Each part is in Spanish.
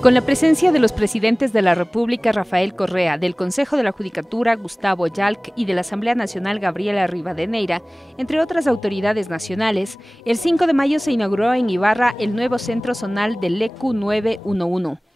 Con la presencia de los presidentes de la República Rafael Correa, del Consejo de la Judicatura Gustavo Yalc y de la Asamblea Nacional Gabriela Rivadeneira, entre otras autoridades nacionales, el 5 de mayo se inauguró en Ibarra el nuevo centro zonal del ECU 911.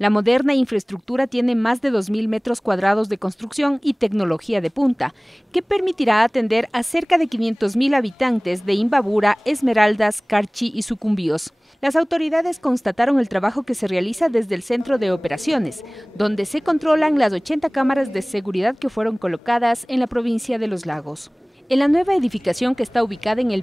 La moderna infraestructura tiene más de 2.000 metros cuadrados de construcción y tecnología de punta, que permitirá atender a cerca de 500.000 habitantes de Imbabura, Esmeraldas, Carchi y Sucumbíos. Las autoridades constataron el trabajo que se realiza desde el centro de operaciones, donde se controlan las 80 cámaras de seguridad que fueron colocadas en la provincia de Los Lagos. En la nueva edificación que está ubicada en el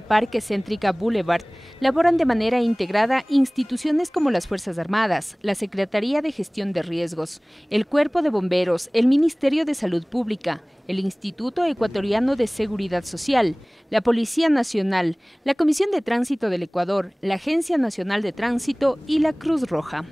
Parque Céntrica Boulevard, laboran de manera integrada instituciones como las Fuerzas Armadas, la Secretaría de Gestión de Riesgos, el Cuerpo de Bomberos, el Ministerio de Salud Pública, el Instituto Ecuatoriano de Seguridad Social, la Policía Nacional, la Comisión de Tránsito del Ecuador, la Agencia Nacional de Tránsito y la Cruz Roja.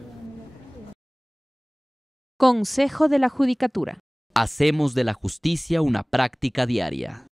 Consejo de la Judicatura. Hacemos de la justicia una práctica diaria.